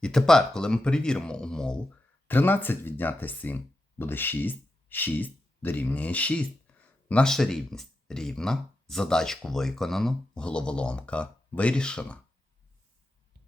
І тепер, коли ми перевіримо умову, 13 відняти 7 буде 6, 6 дорівнює 6. Наша рівність рівна, задачку виконано, головоломка вирішена.